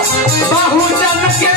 बहुजन के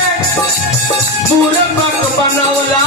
पूर्वक बनौला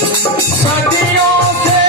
सदियों से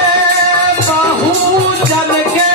बहुजन के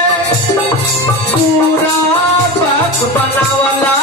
पूर्वक बनौला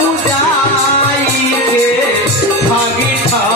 पुजाई के भागी भागी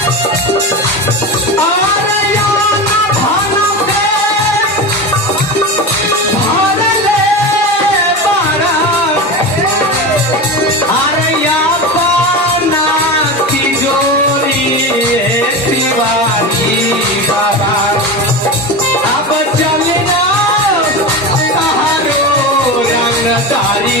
रंगदारी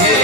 हे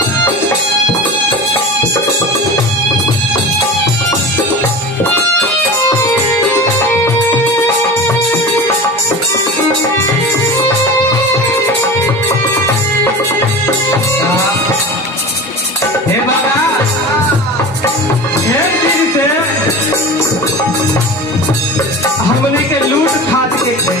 हमने के लूट खाट के गए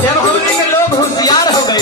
जब हमने के लोग होशियार हो गए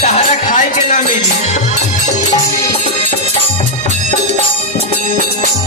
सहारा खाए के ना मिली।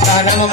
गाना में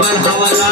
पढ़वला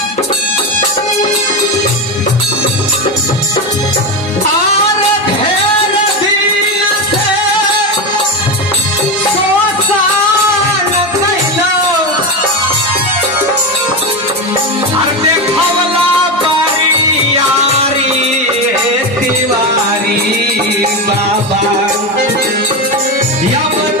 Cowboy.